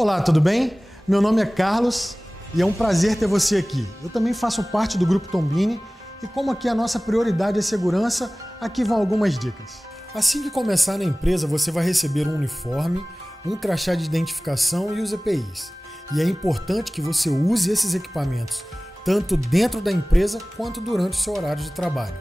Olá, tudo bem? Meu nome é Carlos e é um prazer ter você aqui. Eu também faço parte do Grupo Tombini e como aqui a nossa prioridade é segurança, aqui vão algumas dicas. Assim que começar na empresa, você vai receber um uniforme, um crachá de identificação e os EPIs. E é importante que você use esses equipamentos tanto dentro da empresa quanto durante o seu horário de trabalho.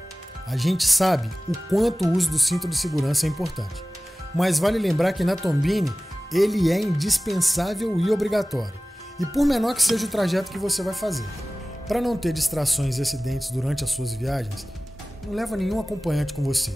A gente sabe o quanto o uso do cinto de segurança é importante, mas vale lembrar que na Tombini ele é indispensável e obrigatório, e por menor que seja o trajeto que você vai fazer. Para não ter distrações e acidentes durante as suas viagens, não leva nenhum acompanhante com você.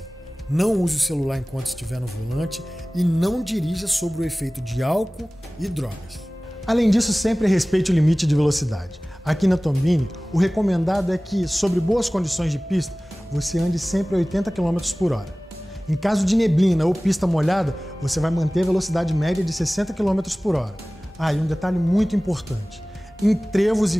Não use o celular enquanto estiver no volante e não dirija sob o efeito de álcool e drogas. Além disso, sempre respeite o limite de velocidade. Aqui na Tombini, o recomendado é que, sobre boas condições de pista, você ande sempre a 80 km por hora. Em caso de neblina ou pista molhada, você vai manter a velocidade média de 60 km por hora. Ah, e um detalhe muito importante: em trevos e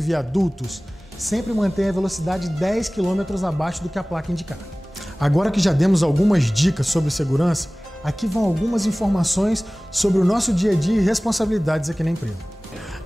viadutos, sempre mantenha a velocidade 10 km abaixo do que a placa indicar. Agora que já demos algumas dicas sobre segurança, aqui vão algumas informações sobre o nosso dia a dia e responsabilidades aqui na empresa.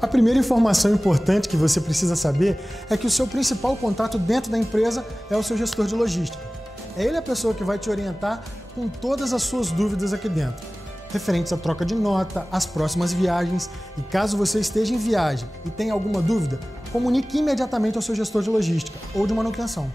A primeira informação importante que você precisa saber é que o seu principal contato dentro da empresa é o seu gestor de logística. É ele a pessoa que vai te orientar com todas as suas dúvidas aqui dentro, referentes à troca de nota, às próximas viagens. E caso você esteja em viagem e tenha alguma dúvida, comunique imediatamente ao seu gestor de logística ou de manutenção.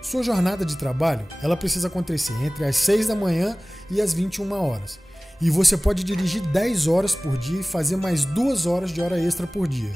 Sua jornada de trabalho, ela precisa acontecer entre as 6 da manhã e as 21 horas. E você pode dirigir 10 horas por dia e fazer mais 2 horas de hora extra por dia.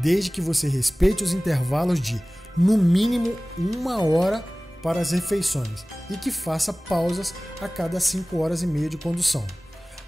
Desde que você respeite os intervalos de, no mínimo, uma hora para as refeições e que faça pausas a cada 5 horas e meia de condução.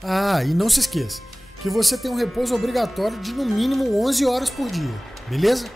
Ah, e não se esqueça que você tem um repouso obrigatório de no mínimo 11 horas por dia, beleza?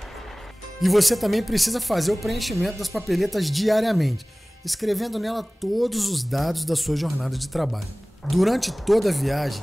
E você também precisa fazer o preenchimento das papeletas diariamente, escrevendo nela todos os dados da sua jornada de trabalho. Durante toda a viagem,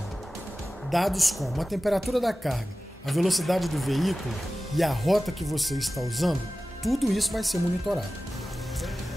dados como a temperatura da carga, a velocidade do veículo e a rota que você está usando, tudo isso vai ser monitorado.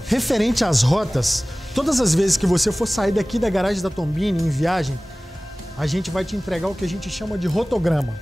Referente às rotas, todas as vezes que você for sair daqui da garagem da Tombini em viagem, a gente vai te entregar o que a gente chama de rotograma.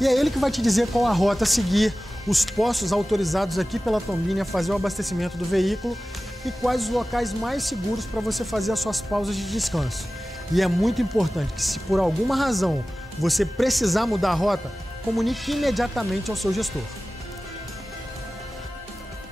E é ele que vai te dizer qual a rota a seguir, os postos autorizados aqui pela Tombini a fazer o abastecimento do veículo e quais os locais mais seguros para você fazer as suas pausas de descanso. E é muito importante que se por alguma razão você precisar mudar a rota, comunique imediatamente ao seu gestor.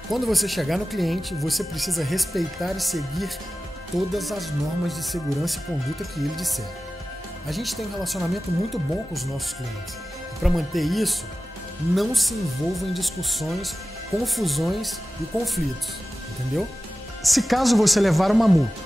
Quando você chegar no cliente, você precisa respeitar e seguir todas as normas de segurança e conduta que ele disser. A gente tem um relacionamento muito bom com os nossos clientes. E para manter isso, não se envolva em discussões, confusões e conflitos, entendeu? Se caso você levar uma multa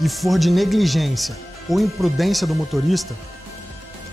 e for de negligência ou imprudência do motorista,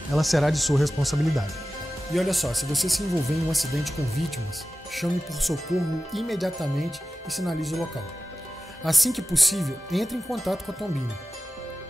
ela será de sua responsabilidade. E olha só, se você se envolver em um acidente com vítimas, chame por socorro imediatamente e sinalize o local. Assim que possível, entre em contato com a Tombini.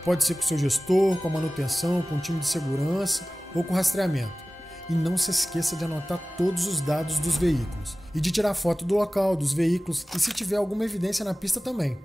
Pode ser com seu gestor, com a manutenção, com o time de segurança ou com o rastreamento. E não se esqueça de anotar todos os dados dos veículos e de tirar foto do local, dos veículos e se tiver alguma evidência na pista também.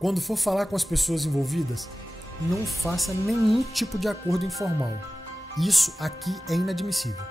Quando for falar com as pessoas envolvidas, não faça nenhum tipo de acordo informal. Isso aqui é inadmissível.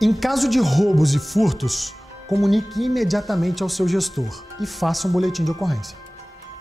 Em caso de roubos e furtos, comunique imediatamente ao seu gestor e faça um boletim de ocorrência.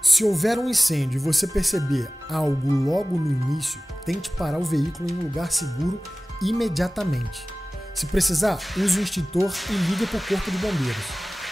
Se houver um incêndio e você perceber algo logo no início, tente parar o veículo em um lugar seguro imediatamente. Se precisar, use o extintor e ligue para o corpo de bombeiros.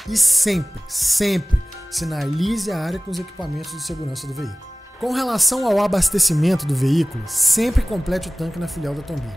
E sempre, sempre sinalize a área com os equipamentos de segurança do veículo. Com relação ao abastecimento do veículo, sempre complete o tanque na filial da Tombini,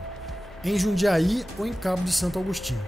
em Jundiaí ou em Cabo de Santo Agostinho.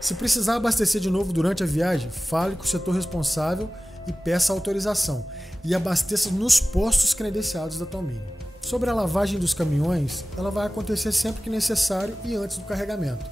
Se precisar abastecer de novo durante a viagem, fale com o setor responsável e peça autorização e abasteça nos postos credenciados da Tombini. Sobre a lavagem dos caminhões, ela vai acontecer sempre que necessário e antes do carregamento,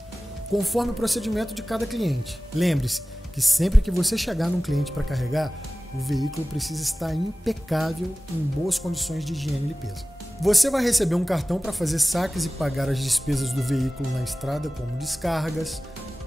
conforme o procedimento de cada cliente. Lembre-se que sempre que você chegar num cliente para carregar, o veículo precisa estar impecável em boas condições de higiene e limpeza. Você vai receber um cartão para fazer saques e pagar as despesas do veículo na estrada, como descargas,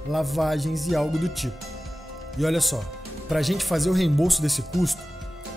lavagens e algo do tipo. E olha só, para a gente fazer o reembolso desse custo,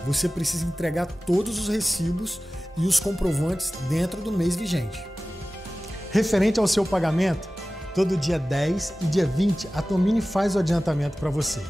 você precisa entregar todos os recibos e os comprovantes dentro do mês vigente. Referente ao seu pagamento, todo dia 10 e dia 20 a Tombini faz o adiantamento para você.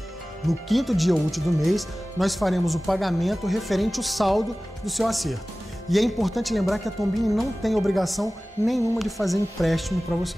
No quinto dia útil do mês, nós faremos o pagamento referente ao saldo do seu acerto. E é importante lembrar que a Tombini não tem obrigação nenhuma de fazer empréstimo para você.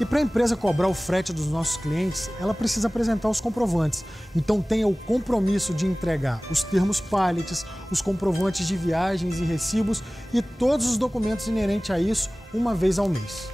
E para a empresa cobrar o frete dos nossos clientes, ela precisa apresentar os comprovantes. Então tenha o compromisso de entregar os termos pallets, os comprovantes de viagens e recibos e todos os documentos inerentes a isso uma vez ao mês.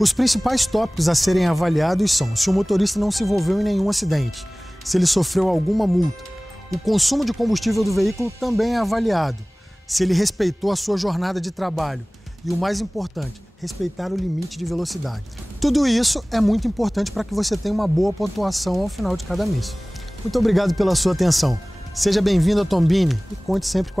Os principais tópicos a serem avaliados são se o motorista não se envolveu em nenhum acidente, se ele sofreu alguma multa. O consumo de combustível do veículo também é avaliado, se ele respeitou a sua jornada de trabalho e o mais importante, respeitar o limite de velocidade. Tudo isso é muito importante para que você tenha uma boa pontuação ao final de cada mês. Muito obrigado pela sua atenção. Seja bem-vindo a Tombini e conte sempre com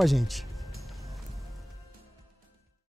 a gente.